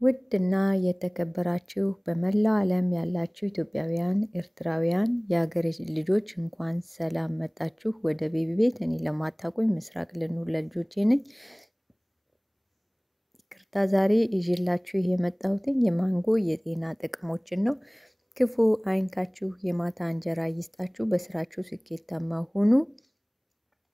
ውድና የተከበራችሁ በመላው ዓለም ያላችሁ ኢትዮጵያውያን፣ ኤርትራውያን የሀገሬ ልጆች እንኳን ሰላም መጣችሁ ወደ ቤቢ ቤት። እኔ ለማታውቁኝ ምስራቅ ልኑር ለልጆቼ ነኝ። ይቅርታ ዛሬ ይዤላችሁ የመጣሁትኝ የማንጎ የጤና ጥቅሞችን ነው። ክፉ አይንካችሁ፣ የማታ እንጀራ ይስጣችሁ፣ በስራችሁ ስኬታማ ሁኑ።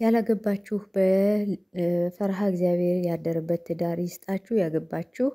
ያላገባችሁ በፈርሃ እግዚአብሔር ያደረበት ትዳር ይስጣችሁ። ያገባችሁ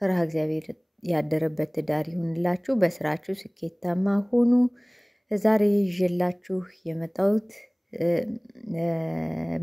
ፈርሃ እግዚአብሔር ያደረበት ትዳር ይሁንላችሁ። በስራችሁ ስኬታማ ሁኑ። ዛሬ ይዤላችሁ የመጣሁት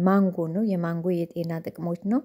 ማንጎ ነው። የማንጎ የጤና ጥቅሞች ነው።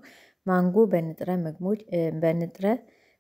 ማንጎ በንጥረ ምግቦች በንጥረ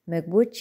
ምግቦች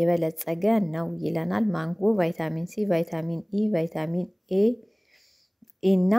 የበለጸገ ነው ይለናል። ማንጎ ቫይታሚን ሲ፣ ቫይታሚን ኢ፣ ቫይታሚን ኤ እና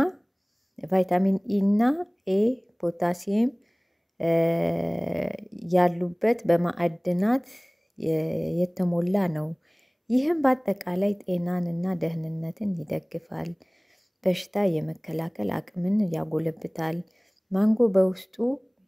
ቫይታሚን ኢ እና ኤ ፖታሲየም ያሉበት በማዕድናት የተሞላ ነው። ይህም በአጠቃላይ ጤናን እና ደህንነትን ይደግፋል። በሽታ የመከላከል አቅምን ያጎለብታል። ማንጎ በውስጡ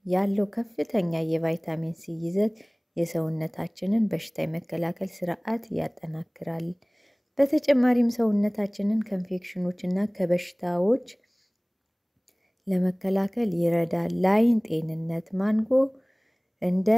ያለው ከፍተኛ የቫይታሚን ሲ ይዘት የሰውነታችንን በሽታ የመከላከል ስርዓት ያጠናክራል። በተጨማሪም ሰውነታችንን ከኢንፌክሽኖች እና ከበሽታዎች ለመከላከል ይረዳል። ለዓይን ጤንነት ማንጎ እንደ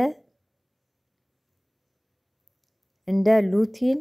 እንደ lutein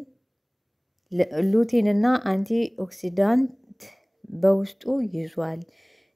lutein እና antioxidant በውስጡ ይዟል።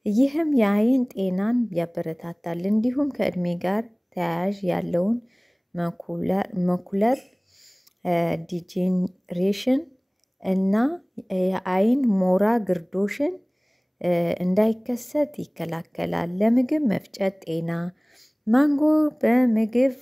ይህም የዓይን ጤናን ያበረታታል። እንዲሁም ከእድሜ ጋር ተያያዥ ያለውን macular degeneration እና የዓይን ሞራ ግርዶሽን እንዳይከሰት ይከላከላል። ለምግብ መፍጨት ጤና ማንጎ በምግብ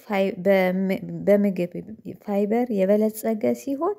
ፋይበር የበለጸገ ሲሆን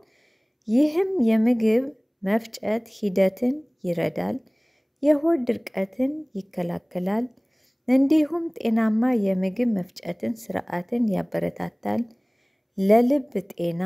ይህም የምግብ መፍጨት ሂደትን ይረዳል። የሆድ ድርቀትን ይከላከላል። እንዲሁም ጤናማ የምግብ መፍጨትን ስርዓትን ያበረታታል። ለልብ ጤና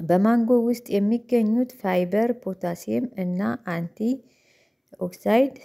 በማንጎ ውስጥ የሚገኙት ፋይበር፣ ፖታሲየም እና antioxidant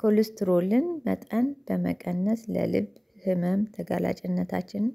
ኮሌስትሮልን መጠን በመቀነስ ለልብ ህመም ተጋላጭነታችንን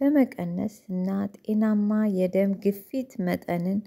በመቀነስ እና ጤናማ የደም ግፊት መጠንን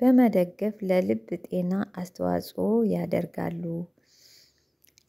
በመደገፍ ለልብ ጤና አስተዋጽኦ ያደርጋሉ።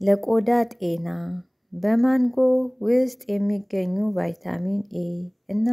ለቆዳ ጤና በማንጎ ውስጥ የሚገኙ ቫይታሚን ኤ እና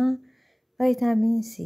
ቫይታሚን ሲ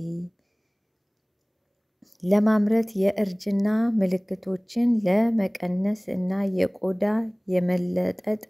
ለማምረት የእርጅና ምልክቶችን ለመቀነስ እና የቆዳ የመለጠጥ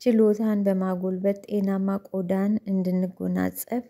ችሎታን በማጎልበት ጤናማ ቆዳን እንድንጎናጸፍ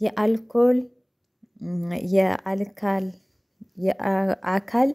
የአልኮል የአካል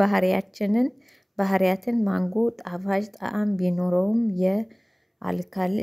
ባህሪያችንን ባህሪያትን ማንጎ ጣፋጭ ጣዕም ቢኖረውም የአልካል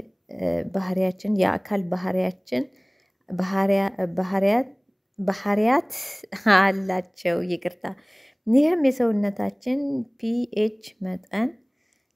ባህሪያችን የአካል ባህሪያችን ባህሪያት ባህሪያት አላቸው። ይቅርታ ይህም የሰውነታችን ፒኤች መጠን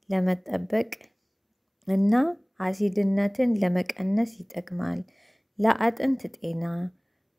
ለመጠበቅ እና አሲድነትን ለመቀነስ ይጠቅማል። ለአጥንት ጤና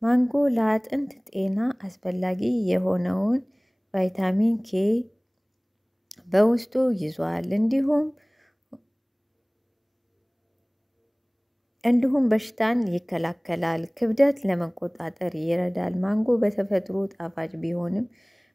ማንጎ ለአጥንት ጤና አስፈላጊ የሆነውን ቫይታሚን ኬ በውስጡ ይዟል። እንዲሁም እንዲሁም በሽታን ይከላከላል። ክብደት ለመቆጣጠር ይረዳል። ማንጎ በተፈጥሮ ጣፋጭ ቢሆንም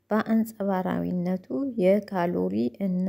በአንጸባራዊነቱ የካሎሪ እና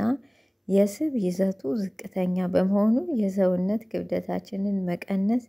የስብ ይዘቱ ዝቅተኛ በመሆኑ የሰውነት ክብደታችንን መቀነስ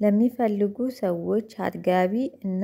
ለሚፈልጉ ሰዎች አጥጋቢ እና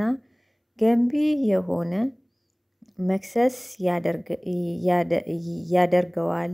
ገንቢ የሆነ መክሰስ ያደርገዋል።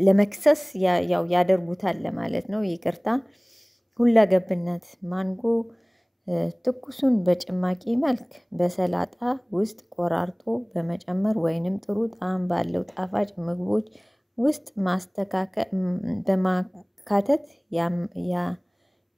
ለመክሰስ ያው ያደርጉታል ለማለት ነው። ይቅርታ ሁለገብነት ማንጎ ትኩሱን በጭማቂ መልክ በሰላጣ ውስጥ ቆራርጦ በመጨመር ወይንም ጥሩ ጣዕም ባለው ጣፋጭ ምግቦች ውስጥ ማስተካከል በማካተት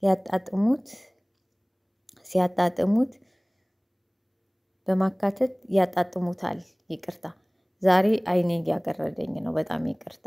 ያጣጥሙት ሲያጣጥሙት በማካተት ያጣጥሙታል። ይቅርታ ዛሬ አይኔ እያገረደኝ ነው። በጣም ይቅርታ።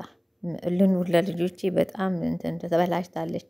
ልኑር ለልጆቼ በጣም እንትን ተበላሽታለች።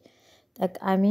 ጠቃሚ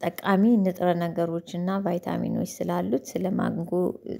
ጠቃሚ ንጥረ ነገሮች እና ቫይታሚኖች ስላሉት ስለ ማንጎ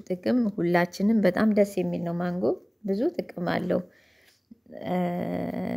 ጥቅም ሁላችንም በጣም ደስ የሚል ነው። ማንጎ ብዙ ጥቅም አለው።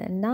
እና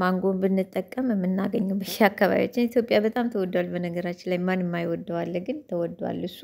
ማንጎን ብንጠቀም የምናገኘው በየአካባቢያችን ኢትዮጵያ በጣም ተወዷል። በነገራችን ላይ ማንም አይወደዋል፣ ግን ተወዷል እሱ።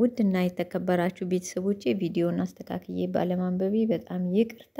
ውድና የተከበራችሁ ቤተሰቦቼ ቪዲዮን አስተካክዬ ባለማንበቤ በጣም ይቅርታ።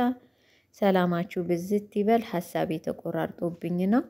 ሰላማችሁ ብዝት ይበል። ሀሳቤ ተቆራርጦብኝ ነው።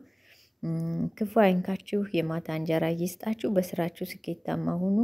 ክፉ አይንካችሁ፣ የማታ እንጀራ ይስጣችሁ፣ በስራችሁ ስኬታማ ሁኑ።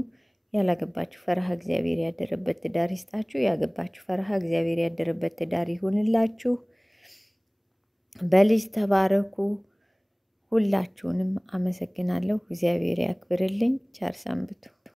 ያላገባችሁ ፈረሃ እግዚአብሔር ያደረበት ትዳር ይስጣችሁ። ያገባችሁ ፈረሃ እግዚአብሔር ያደረበት ትዳር ይሁንላችሁ። በልጅ ተባረኩ። ሁላችሁንም አመሰግናለሁ። እግዚአብሔር ያክብርልኝ። ቻር ሰንብቱ።